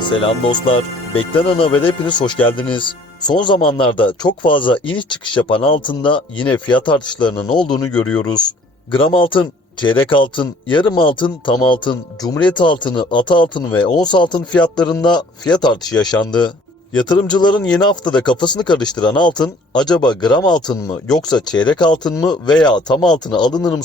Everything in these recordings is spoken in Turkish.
Selam dostlar. Beklenen habere hepiniz hoş geldiniz. Son zamanlarda çok fazla iniş çıkış yapan altında yine fiyat artışlarının olduğunu görüyoruz. Gram altın, çeyrek altın, yarım altın, tam altın, cumhuriyet altını, ata altın ve ons altın fiyatlarında fiyat artışı yaşandı. Yatırımcıların yeni haftada kafasını karıştıran altın, acaba gram altın mı yoksa çeyrek altın mı veya tam altını alınır mı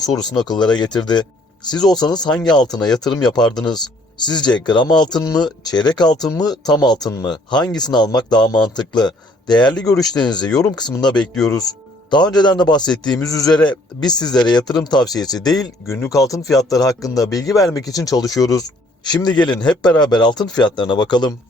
sorusunu akıllara getirdi. Siz olsanız hangi altına yatırım yapardınız? Sizce gram altın mı, çeyrek altın mı, tam altın mı? Hangisini almak daha mantıklı? Değerli görüşlerinizi yorum kısmında bekliyoruz. Daha önceden de bahsettiğimiz üzere biz sizlere yatırım tavsiyesi değil, günlük altın fiyatları hakkında bilgi vermek için çalışıyoruz. Şimdi gelin hep beraber altın fiyatlarına bakalım.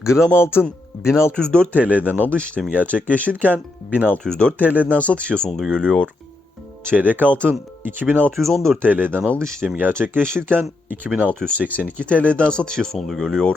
Gram altın 1604 TL'den alış işlemi gerçekleşirken 1604 TL'den satışa sunulu görülüyor. Çeyrek altın 2614 TL'den alış işlemi gerçekleşirken 2682 TL'den satışa sunulu görülüyor.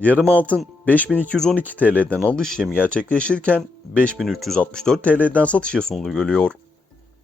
Yarım altın 5212 TL'den alış işlemi gerçekleşirken 5364 TL'den satışa sunulu görülüyor.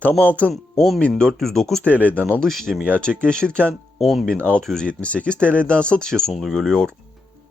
Tam altın 10.409 TL'den alış işlemi gerçekleşirken 10.678 TL'den satışa sunulu görülüyor.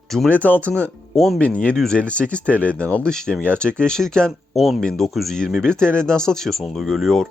Cumhuriyet altını 10.758 TL'den alış işlemi gerçekleşirken 10.921 TL'den satışa sunulu görülüyor.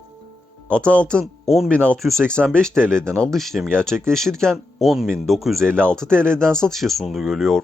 Ata altın 10.685 TL'den alış işlemi gerçekleşirken 10.956 TL'den satışa sunulu görülüyor.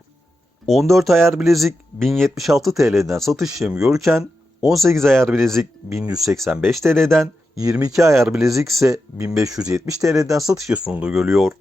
14 ayar bilezik 1076 TL'den satış işlemi görürken 18 ayar bilezik 1185 TL'den 22 ayar bilezik ise 1570 TL'den satışa sunulu görülüyor.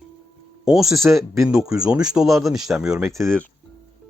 Ons ise 1913 dolardan işlem görmektedir.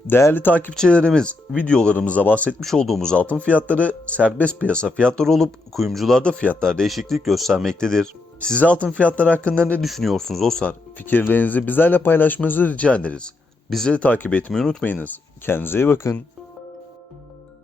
Değerli takipçilerimiz, videolarımızda bahsetmiş olduğumuz altın fiyatları serbest piyasa fiyatları olup kuyumcularda fiyatlar değişiklik göstermektedir. Siz altın fiyatları hakkında ne düşünüyorsunuz dostlar? Fikirlerinizi bizlerle paylaşmanızı rica ederiz. Bizleri takip etmeyi unutmayınız. Kendinize iyi bakın.